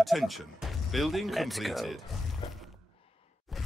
Attention. Building Let's completed. Go.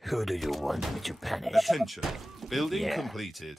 Who do you want me to punish? Attention. Building yeah. completed.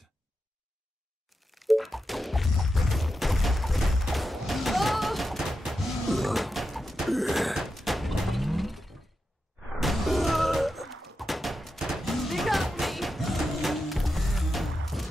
Pick got me!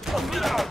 Oh,